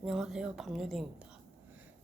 안녕하세요 박유딩입니다.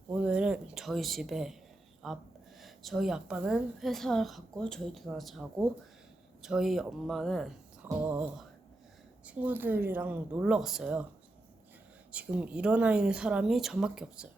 오늘은 저희 집에 앞 저희 아빠는 회사 갔고 저희 누나 자고 저희 엄마는 어 친구들이랑 놀러 갔어요. 지금 일어나 있는 사람이 저밖에 없어요.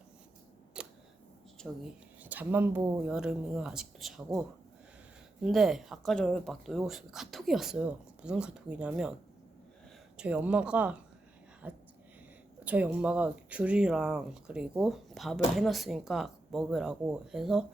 저기 잠만보 여름이는 아직도 자고 근데 아까 전에 막 놀고 있었는데 카톡이 왔어요. 무슨 카톡이냐면 저희 엄마가 저희 엄마가 귤이랑 그리고 밥을 해놨으니까 먹으라고 해서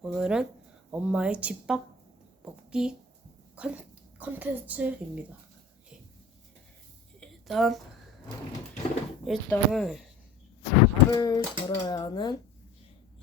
오늘은 엄마의 집밥 먹기 컨, 컨텐츠입니다. 예. 일단 일단은 밥을 덜어야 하는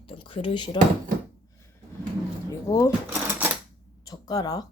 일단 그릇이랑 그리고 젓가락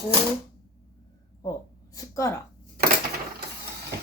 그리고 어 숟가락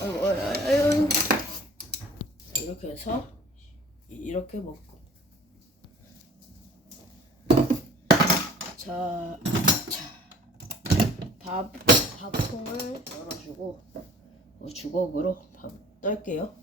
아이고, 아이고, 아이고. 자, 이렇게 해서 이- 이렇게 먹고 자, 자, 밥 밥통을 열어주고 어, 주걱으로 밥 떨게요.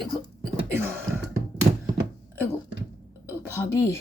이거 이거 이거 이거 어, 밥이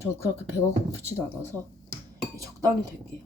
저 그렇게 배가 고프지도 않아서 적당히 될게요.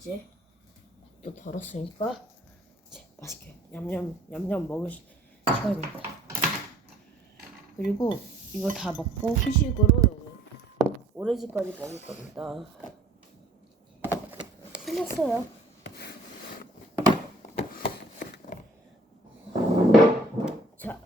자 이제 또 덜었으니까 맛있게 냠냠 냠냠 먹을 시- 시간입니다. 그리고 이거 다 먹고 후식으로 오렌지까지 먹을 겁니다. 끝났어요. 자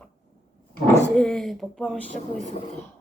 이제 먹방을 시작하겠습니다.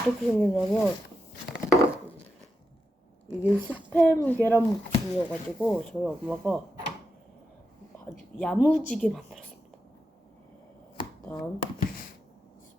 어떻게 생겼냐면 이게 스팸 계란무침이어가지고 저희 엄마가 아주 야무지게 만들었습니다. 일단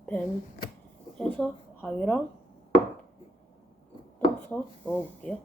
스팸 해서 밥이랑 떠서 먹어볼게요.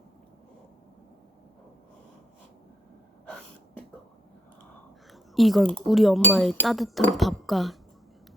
이건 우리 엄마의 따뜻한 밥과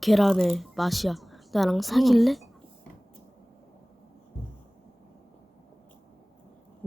계란의 맛이야. 나랑 사귈래?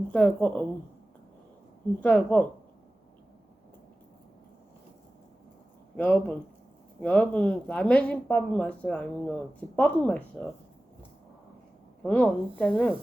진짜 이거 음, 진짜 이거. 여러분 여러분 라면 김밥이 맛있어요? 아니면 집밥이 맛있어요? 저는 어느 때는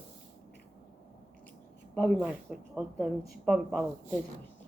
집밥이 맛있고 어느 때는 집밥이 맛없을 때도 있어요.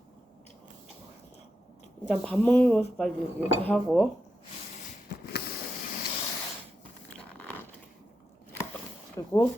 일단 밥 먹는 것까지 이렇게 하고. 그리고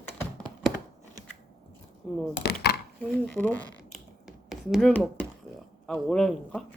뭐 후식으로 귤을 먹고요. 아 오렌지인가?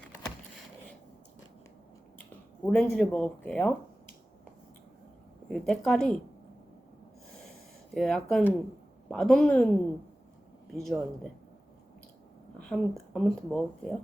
오렌지를 먹어볼게요. 이 때깔이 예, 약간 맛없는 비주얼인데 한, 아무튼 먹을게요.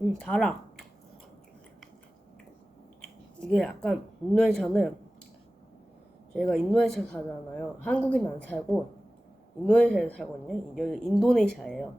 음, 달아. 이게 약간 인도네시아는 저희가 인도네시아 살잖아요. 한국에는 안 살고 인도네시아에 살거든요. 여기 인도네시아예요.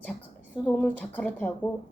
자카, 수도는 자카르타고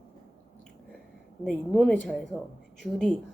근데 인도네시아에서 귤이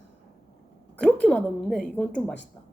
그렇게 맛없는데 이건 좀 맛있다.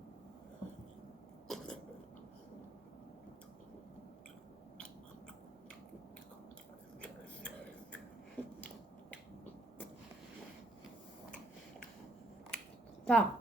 자,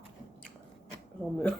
그러면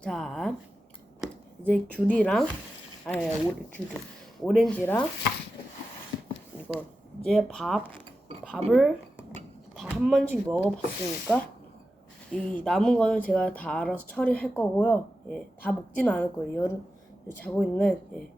자 이제 귤이랑 아니 오, 귤 오렌지랑 이거 이제 밥 밥을 다 한 번씩 먹어봤으니까 이 남은 거는 제가 다 알아서 처리할 거고요. 예, 다 먹진 않을 거예요. 자고 있는 예,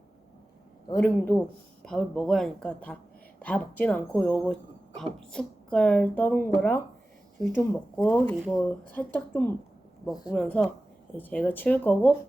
여름이도 밥을 먹어야 하니까 다, 다 먹진 않고 요거 밥 숟갈 떠는 거랑 귤좀 먹고 이거 살짝 좀 먹으면서 예, 제가 치울 거고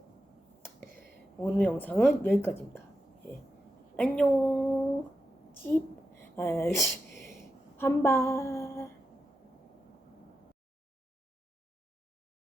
오늘 영상은 여기까지입니다. 예. 안녕 집 아이씨 한바